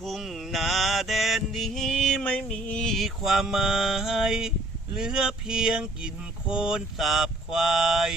ทุ่งนาแดนนี้ไม่มีความหมาย เหลือเพียงกลิ่นโคลนสาบควาย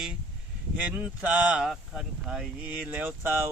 เห็นซากคันไทยแล้วเศร้า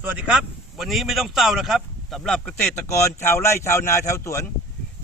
สวัสดีครับ วันนี้ไม่ต้องเศร้านะครับสำหรับเกษตรกรชาวไร่ชาวนาชาวสวน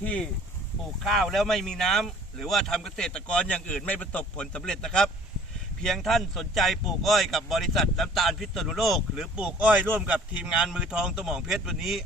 ที่ปลูกข้าวแล้วไม่มีน้ำหรือว่าทำเกษตรกรอย่างอื่นไม่ประสบผลสำเร็จนะครับ เพียงท่านสนใจปลูกอ้อยกับบริษัทน้ำตาลพิษณุโลก หรือปลูกอ้อยร่วมกับทีมงานมือทองสมองเพชรวันนี้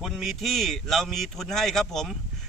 คุณมีที่เรามีทุนให้ครับผม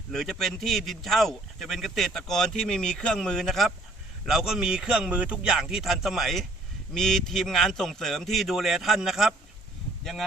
หรือจะเป็นที่ดินเช่า จะเป็นเกษตรกรที่ไม่มีเครื่องมือนะครับ เราก็มีเครื่องมือทุกอย่างที่ทันสมัย มีทีมงานส่งเสริมที่ดูแลท่านนะครับ ยังไง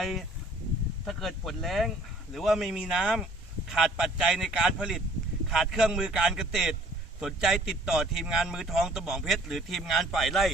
ถ้าเกิดฝนแรงหรือว่าไม่มีน้ำขาดปัจจัยในการผลิต ขาดเครื่องมือการเกษตร สนใจติดต่อทีมงานมือทองตะบองเพชรหรือทีมงานฝ่ายไร่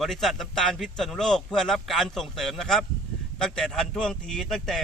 บริษัทน้ำตาลพิษณุโลกเพื่อรับการส่งเสริมนะครับ ตั้งแต่ทันท่วงทีตั้งแต่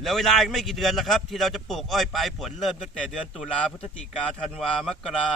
แล้วเวลาอีกไม่กี่เดือนแล้วครับ ที่เราจะปลูกอ้อยปลายผลเริ่มตั้งแต่เดือนตุลาพฤศจิกาธันวามกรา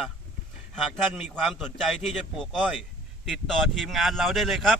หากท่านมีความสนใจที่จะปลูกอ้อย ติดต่อทีมงานเราได้เลยครับ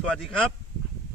สวัสดีครับ